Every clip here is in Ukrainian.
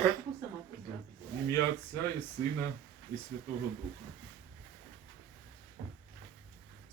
В ім'я Отця і Сина і Святого Духа.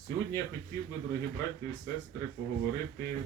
Сьогодні я хотів би, дорогі браті і сестри, поговорити,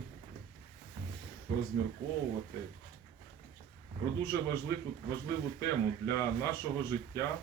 розмірковувати про дуже важливу, важливу тему для нашого життя,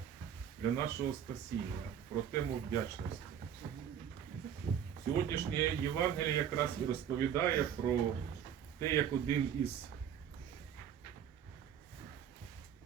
для нашого спасіння, про тему вдячності. Сьогоднішнє Євангеліє якраз і розповідає про те, як один із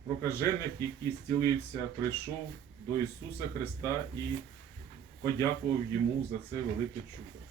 прокажених, який зцілився, прийшов до Ісуса Христа і подякував йому за це велике чудо.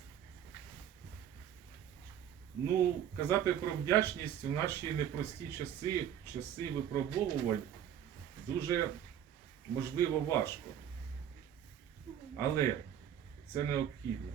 Ну, казати про вдячність в наші непрості часи, часи випробовувань, дуже можливо важко. Але це необхідно.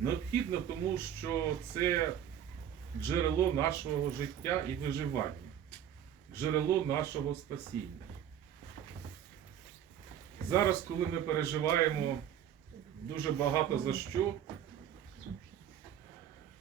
Необхідно, тому що це джерело нашого життя і виживання, джерело нашого спасіння. Зараз, коли ми переживаємо дуже багато за що,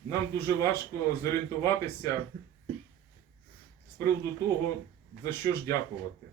нам дуже важко зорієнтуватися з приводу того, за що ж дякувати.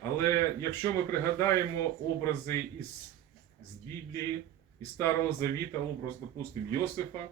Але якщо ми пригадаємо образи із, з Біблії, із Старого Завіта, образ, допустимо, Йосифа,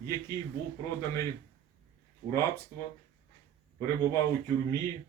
який був проданий у рабство, перебував у тюрмі,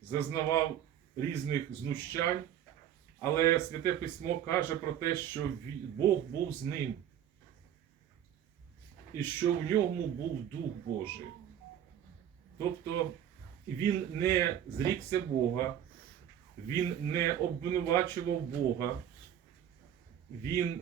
зазнавав різних знущань, але Святе Письмо каже про те, що Бог був з ним, і що в ньому був Дух Божий. Тобто він не зрікся Бога, він не обвинувачував Бога, він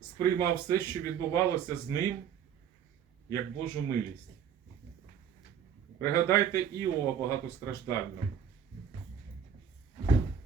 сприймав все, що відбувалося з ним, як Божу милість. Пригадайте Іова багатостраждального.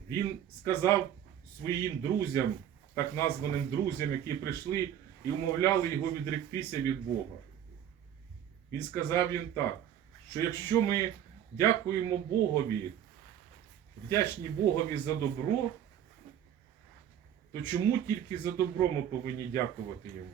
Він сказав своїм друзям, так названим друзям, які прийшли і умовляли його відректися від Бога. Він сказав їм так, що якщо ми дякуємо Богові, вдячні Богові за добро, то чому тільки за добро ми повинні дякувати йому?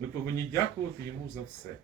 Ми повинні дякувати йому за все.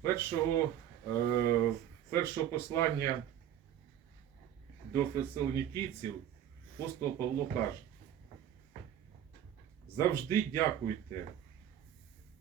Першого, е, першого послання до фесалонікійців апостол Павло каже, завжди дякуйте.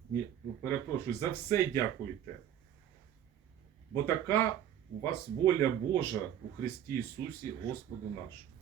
Ні, ну, перепрошую, за все дякуйте. Бо така у вас воля Божа у Христі Ісусі, Господу нашому.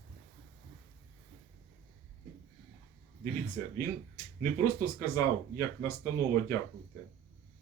Дивіться, він не просто сказав, як настанова дякуйте.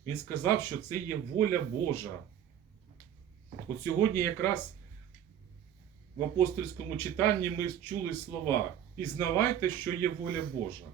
Він сказав, що це є воля Божа. От сьогодні якраз в апостольському читанні ми чули слова: пізнавайте, що є воля Божа.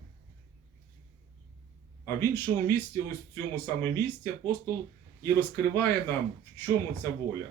А в іншому місці, ось в цьому саме місці, апостол і розкриває нам, в чому ця воля.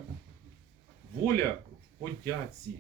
Воля в подяці.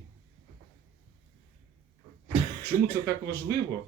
Чому це так важливо?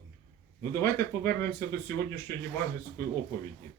Ну давайте повернемося до сьогоднішньої євангельської оповіді.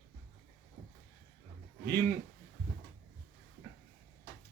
Він,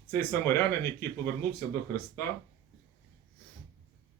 цей самарянин, який повернувся до Христа,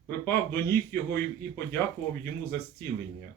припав до ніг його і подякував йому за зцілення.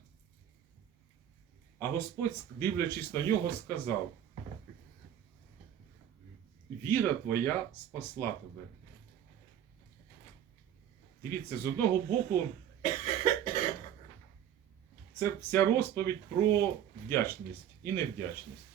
А Господь, дивлячись на нього, сказав: Віра твоя спасла тебе. Дивіться, з одного боку, це вся розповідь про вдячність і невдячність.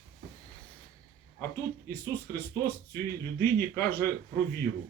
А тут Ісус Христос цій людині каже про віру.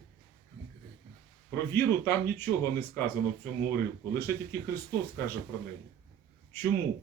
Про віру там нічого не сказано в цьому уривку, лише тільки Христос каже про неї. Чому?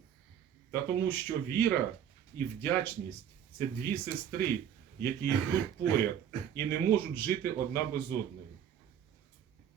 Та тому, що віра і вдячність це дві сестри, які йдуть поряд і не можуть жити одна без одної.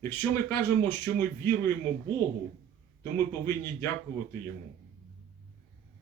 Якщо ми кажемо, що ми віруємо Богу, то ми повинні дякувати Йому.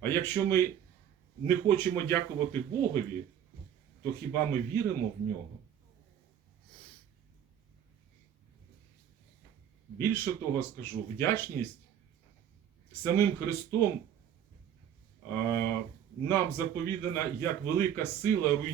А якщо ми не хочемо дякувати Богові, то хіба ми віримо в нього? Більше того скажу, вдячність самим Христом нам заповідана як велика сила,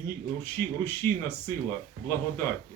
рушійна сила благодаті.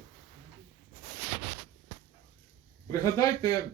Пригадайте,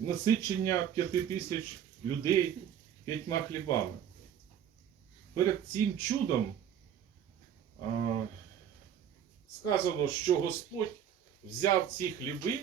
насичення п'яти тисяч людей п'ятьма хлібами. Перед цим чудом а, сказано, що Господь взяв ці хліби,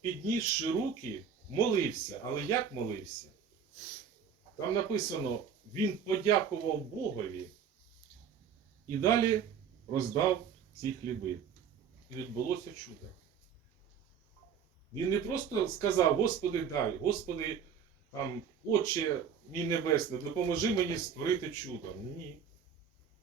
піднісши руки, молився. Але як молився? Там написано, він подякував Богові і далі роздав ці хліби. І відбулося чудо. Він не просто сказав, Господи, дай, Господи, там, Отче мій Небесний, допоможи мені створити чудо. Ні.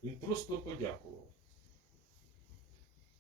Він просто подякував.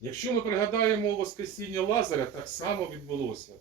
Якщо ми пригадаємо Воскресіння Лазаря, так само відбулося.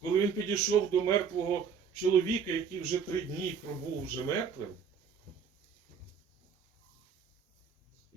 Коли він підійшов до мертвого чоловіка, який вже три дні пробув вже мертвим,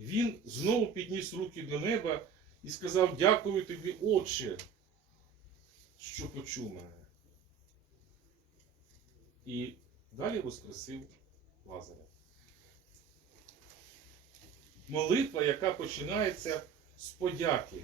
він знову підніс руки до неба і сказав: Дякую тобі, Отче, що почув мене. І далі воскресив Лазаря. Молитва, яка починається з подяки.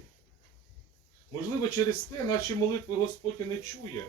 Можливо, через те наші молитви Господь не чує,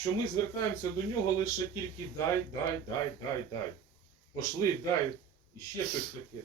що ми звертаємося до нього лише тільки дай, дай, дай, дай, дай. Пошли, дай, і ще щось таке.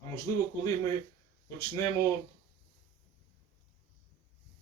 А можливо, коли ми почнемо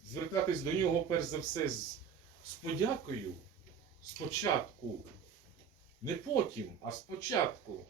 звертатись до нього перш за все з, з подякою, спочатку, не потім, а спочатку.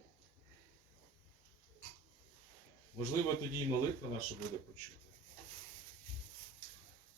Можливо, тоді і молитва наша буде почута.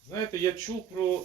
Знаєте, я чув про,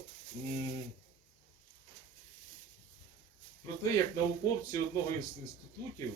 про те, як науковці одного із інститутів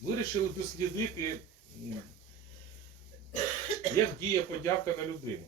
вирішили дослідити, як діє подяка на людину.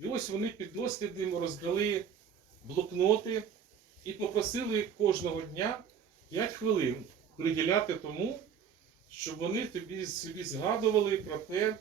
І ось вони під дослідом роздали блокноти і попросили кожного дня 5 хвилин приділяти тому, щоб вони тобі собі згадували про те,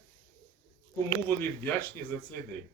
кому вони вдячні за цей день.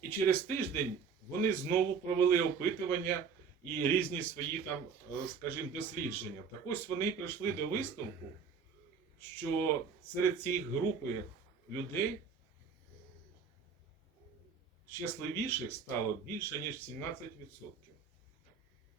І через тиждень вони знову провели опитування і різні свої там, е, скажімо, дослідження. Так ось вони прийшли до висновку, що серед цієї групи людей щасливіших стало більше, ніж 17%.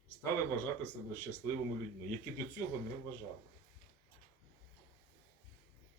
Стали вважати себе щасливими людьми, які до цього не вважали.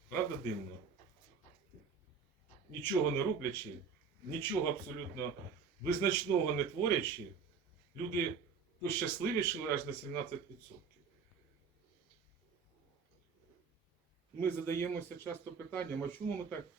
Правда дивно? Нічого не роблячи, нічого абсолютно визначного не творячи, люди пощасливішили аж на 17%. Ми задаємося часто питанням, а чому ми так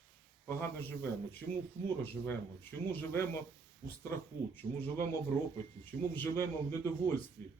погано живемо? Чому хмуро живемо? Чому живемо у страху? Чому живемо в ропоті? Чому живемо в недовольстві?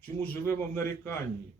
Чому живемо в наріканні?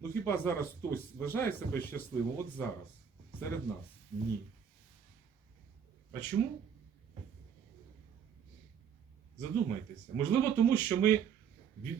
Ну хіба зараз хтось вважає себе щасливим? От зараз, серед нас? Ні. А чому? Задумайтеся. Можливо, тому що ми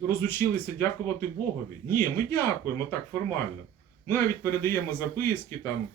розучилися дякувати Богові. Ні, ми дякуємо так формально. Ми навіть передаємо записки, там,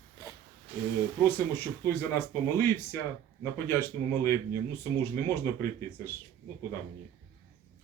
е, просимо, щоб хтось за нас помолився на подячному молебні. Ну, самому ж не можна прийти, це ж, ну куди мені?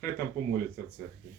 Хай там помоляться в церкві.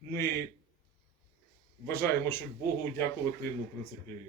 Ми вважаємо, що Богу дякувати, ну, в принципі,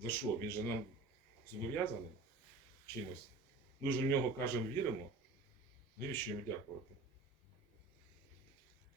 за що? Він же нам зобов'язаний чимось. Ми ж в нього кажемо, віримо. Йому дякувати?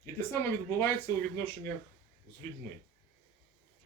І те саме відбувається у відношеннях з людьми.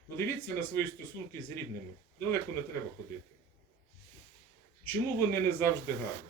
Подивіться на свої стосунки з рідними. Далеко не треба ходити. Чому вони не завжди гарні?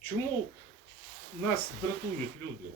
Чому нас дратують люди?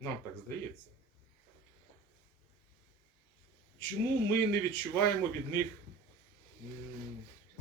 Нам так здається. Чому ми не відчуваємо від них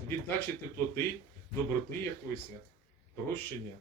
віддачі теплоти, доброти якоїсь, прощення?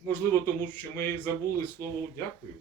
Можливо, тому що ми забули слово дякую.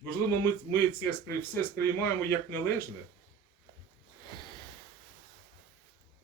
Можливо, ми, ми це все сприймаємо як належне.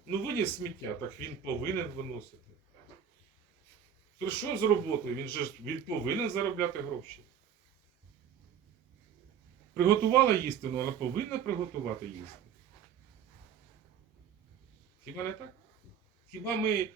Ну, виніс сміття, так він повинен виносити. Прийшов з роботи, він же він повинен заробляти гроші. Приготувала їсти, ну вона повинна приготувати їсти. Хіба не так? Хіба ми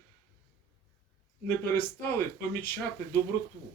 не перестали помічати доброту?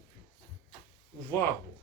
увагу.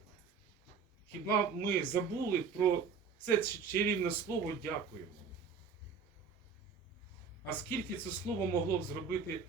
Хіба ми забули про це чарівне слово дякуємо? А скільки це слово могло б зробити,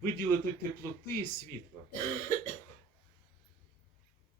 виділити теплоти і світла?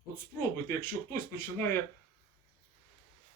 От спробуйте, якщо хтось починає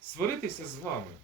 сваритися з вами,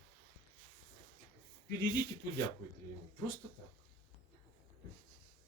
підійдіть і подякуйте йому. Просто так.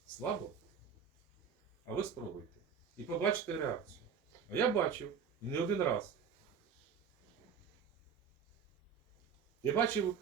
Слабо? А ви спробуйте. І побачите реакцію. А я бачив не один раз. Я бачив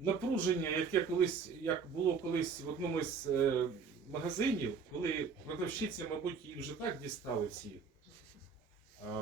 напруження, яке колись, як було колись в одному з е, магазинів, коли продавщиця, мабуть, її вже так дістали всі,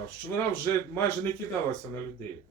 що вона вже майже не кидалася на людей.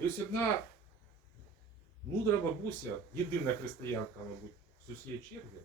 І ось одна мудра бабуся, єдина християнка, мабуть, з усієї черги,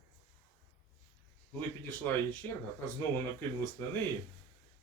коли підійшла її черга, та знову накинулась на неї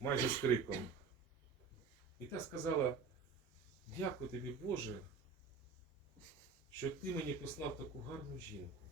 майже з криком. І та сказала: дякую тобі, Боже, що ти мені послав таку гарну жінку.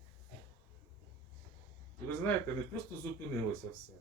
І ви знаєте, не просто зупинилося все.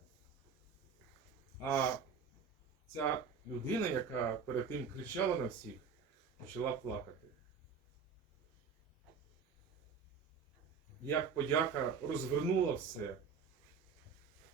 А ця людина, яка перед тим кричала на всіх, почала плакати. Як подяка розвернула все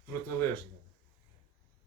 протилежне.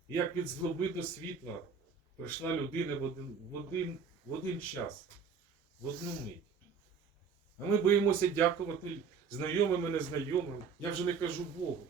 Як від злоби до світла прийшла людина в один, в один, в один час, в одну мить. А ми боїмося дякувати знайомим і незнайомим. Я вже не кажу Богу.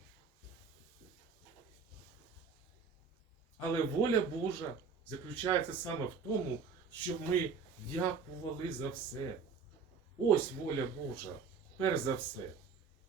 Але воля Божа заключається саме в тому, щоб ми дякували за все. Ось воля Божа, перш за все.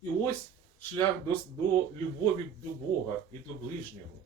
І ось шлях до, до любові до Бога і до ближнього.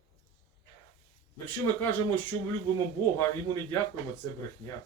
Якщо ми кажемо, що ми любимо Бога, а йому не дякуємо, це брехня.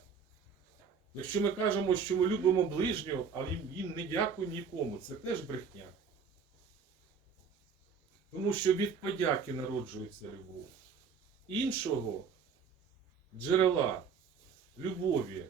Якщо ми кажемо, що ми любимо ближнього, але їм не дякуємо нікому, це теж брехня. Тому що від подяки народжується любов. Іншого джерела любові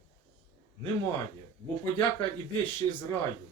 немає, бо подяка іде ще з раю.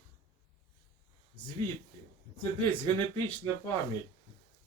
Звідти? Це десь генетична пам'ять,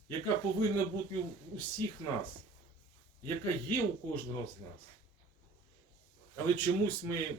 яка повинна бути у усіх нас, яка є у кожного з нас. Але чомусь ми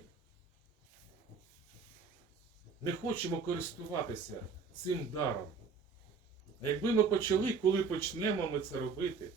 не хочемо користуватися цим даром. А якби ми почали, коли почнемо ми це робити,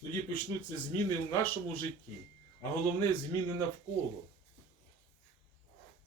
тоді почнуться зміни в нашому житті, а головне зміни навколо.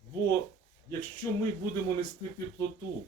Бо якщо ми будемо нести теплоту,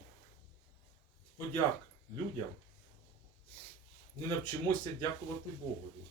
подяк людям, не навчимося дякувати Богові.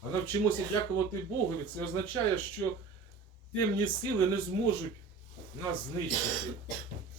А навчимося дякувати Богові, це означає, що темні сили не зможуть нас знищити.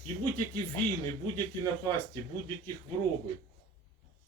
І будь-які війни, будь-які напасті, будь-які хвороби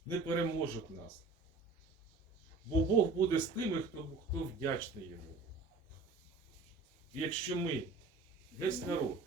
не переможуть нас. Бо Бог буде з тими, хто, хто вдячний йому. І якщо ми, весь народ,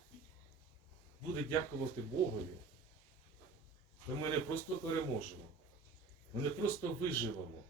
буде дякувати Богові, то ми не просто переможемо, ми не просто виживемо.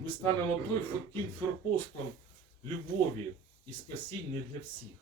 Ми станемо той тим форпостом любові і спасіння для всіх.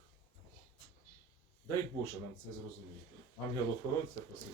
Дай Боже нам це зрозуміти. Ангел охоронця просить.